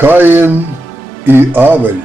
Каїн і Авель.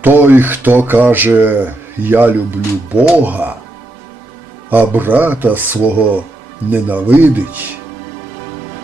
Той, хто каже, я люблю Бога, а брата свого ненавидить,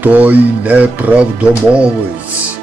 той неправдомовець.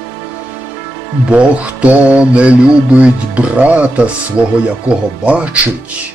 Бо хто не любить брата свого, якого бачить,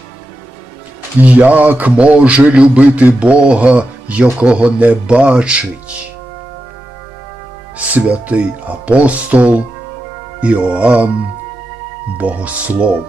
як може любити Бога, якого не бачить? Святий апостол Іоанн Богослов.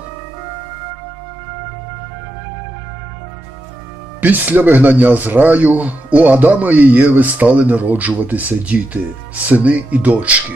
Після вигнання з раю у Адама і Єви стали народжуватися діти, сини і дочки.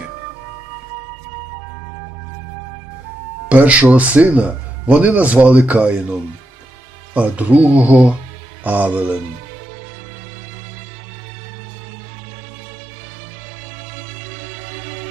Першого сина вони назвали Каїном, а другого Авелем.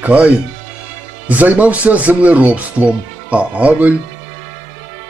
Каїн займався землеробством, а Авель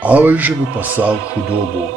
Авель же випасав худобу.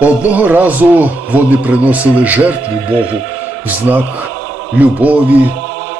Одного разу вони приносили жертву Богу в знак любові,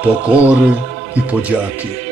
покори і подяки.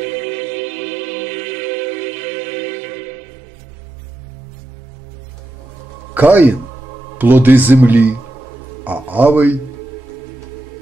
Каїн плоди землі, а Авель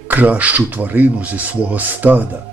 кращу тварину зі свого стада.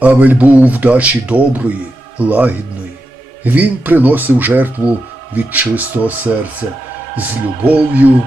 Авель був вдачі доброї, лагідної. Він приносив жертву від чистого серця з любов'ю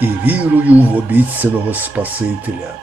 і вірою в обіцяного Спасителя,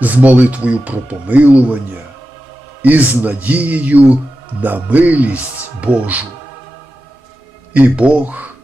з молитвою про помилування і з надією на милість Божу. І Бог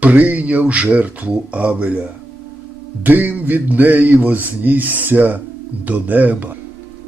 прийняв жертву Авеля, дим від неї вознісся до неба.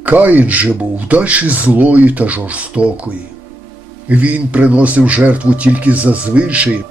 Каїн же був вдачі злої та жорстокої. Він приносив жертву тільки за звичаєм,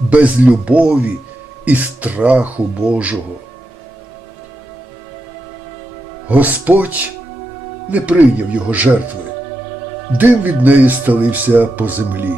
без любові і страху Божого. Господь не прийняв його жертви, дим від неї стелився по землі.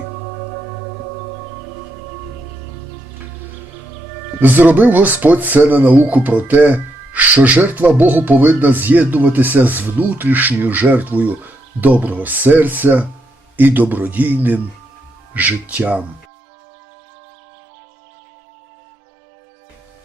Зробив Господь це на науку про те, що жертва Богу повинна з'єднуватися з внутрішньою жертвою доброго серця і добродійним життям.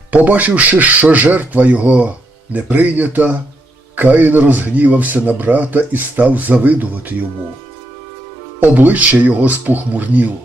Побачивши, що жертва його не прийнята, Каїн розгнівався на брата і став завидувати йому. Обличчя його спохмурніло.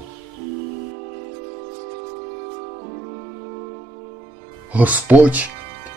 Господь,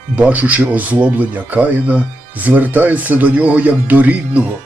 бачучи озлоблення Каїна, звертається до нього як до рідного,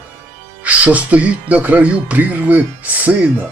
що стоїть на краю прірви сина,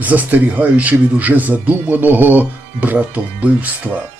застерігаючи від уже задуманого братовбивства.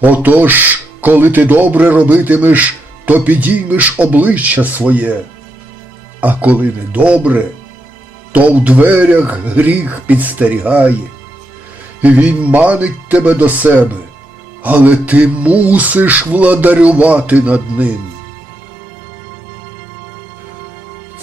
Отож, коли ти добре робитимеш, то підіймеш обличчя своє, а коли не добре, то в дверях гріх підстерігає. Він манить тебе до себе, але ти мусиш владарювати над ним.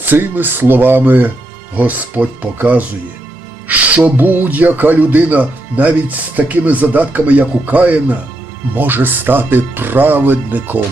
Цими словами Господь показує, що будь-яка людина, навіть з такими задатками, як у Каїна, може стати праведником.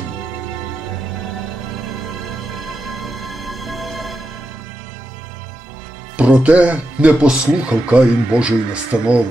Проте не послухав Каїн Божої настанови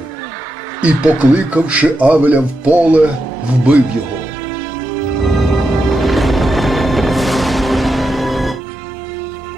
і, покликавши Авеля в поле, вбив його.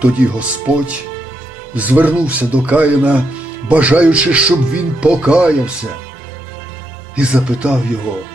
Тоді Господь звернувся до Каїна, бажаючи, щоб він покаявся, і запитав його.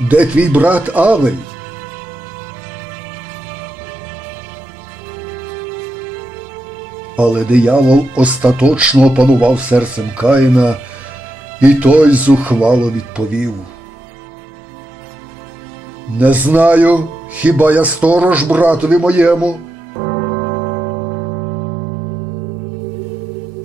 Де твій брат Авель? Але диявол остаточно опанував серцем Каїна, і той зухвало відповів. Не знаю, хіба я сторож братові моєму.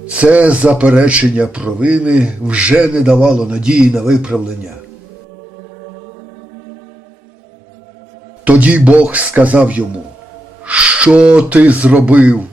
Це заперечення провини вже не давало надії на виправлення. Тоді Бог сказав йому, що ти зробив?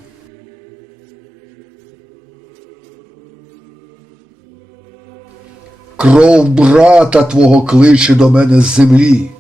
Кров брата твого кличе до мене з землі.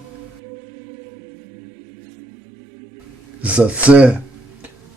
За це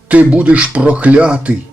ти будеш проклятий,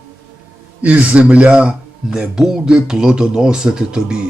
і земля не буде плодоносити тобі.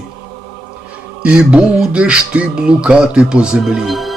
І будеш ти блукати по землі.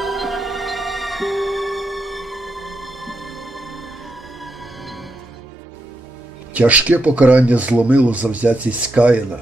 Тяжке покарання зломило завзятість Каїна.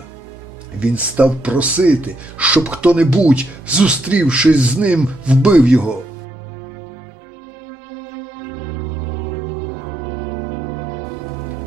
Він став просити, щоб хто-небудь, зустрівшись з ним, вбив його.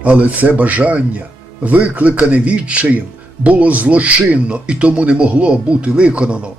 Але це бажання, викликане відчаєм, було злочинно і тому не могло бути виконано.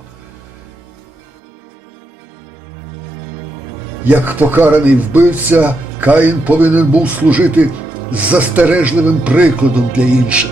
Як покараний вбивця, Каїн повинен був служити застережливим прикладом для інших.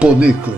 Поникли.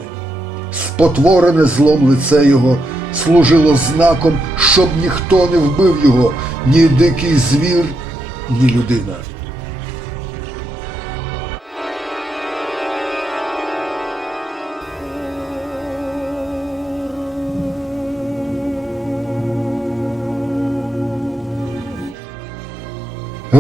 Спотворене злом лице його служило знаком, щоб ніхто не вбив його, ні дикий звір, ні людина.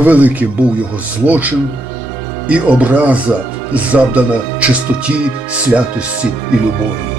Великим був його злочин і образа, завдана чистоті, святості і любові.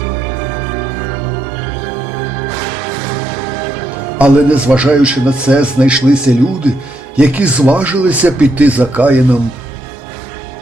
Але незважаючи на це, знайшлися люди, які зважилися піти за Каїном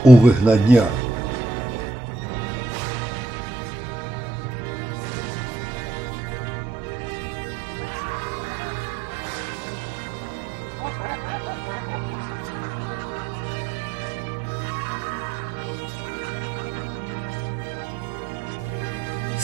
у вигнання.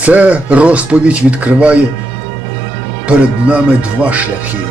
Це розповідь відкриває перед нами два шляхи: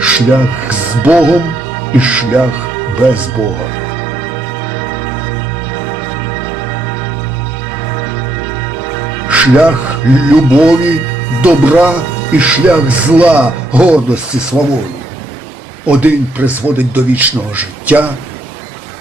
шлях з Богом і шлях без Бога. Шлях любові, добра і шлях зла, гордості, сваволі. Один призводить до вічного життя,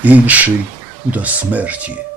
інший до смерті.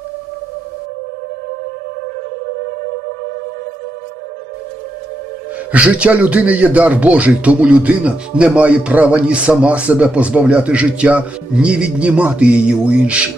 Життя людини є дар Божий, тому людина не має права ні сама себе позбавляти життя, ні віднімати її у інших.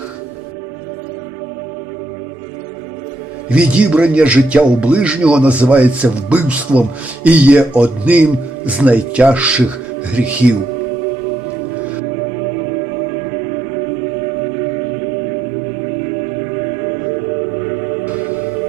Відібрання життя у ближнього називається вбивством і є одним з найтяжчих гріхів.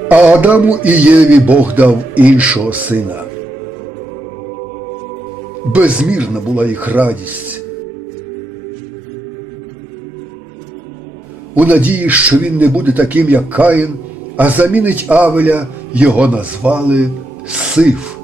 А Адаму і Єві Бог дав іншого сина. Безмірна була їх радість. У надії, що він не буде таким, як Каїн, а замінить Авеля, його назвали Сиф,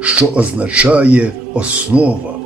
що означає основа.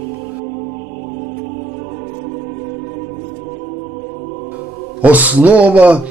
Основа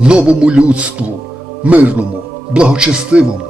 новому людству, мирному, благочестивому,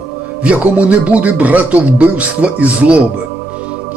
в якому не буде братовбивства і злоби,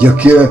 яке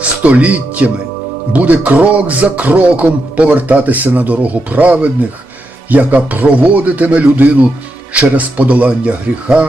століттями буде крок за кроком повертатися на дорогу праведних, яка проводитиме людину через подолання гріха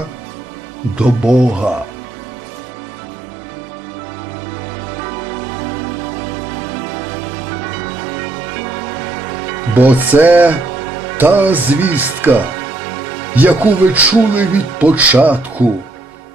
до Бога. Бо це та звістка, яку ви чули від початку,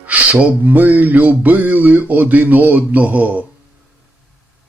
щоб ми любили один одного,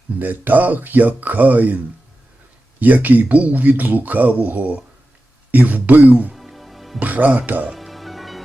не так, як Каїн, який був від лукавого і вбив брата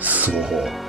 свого.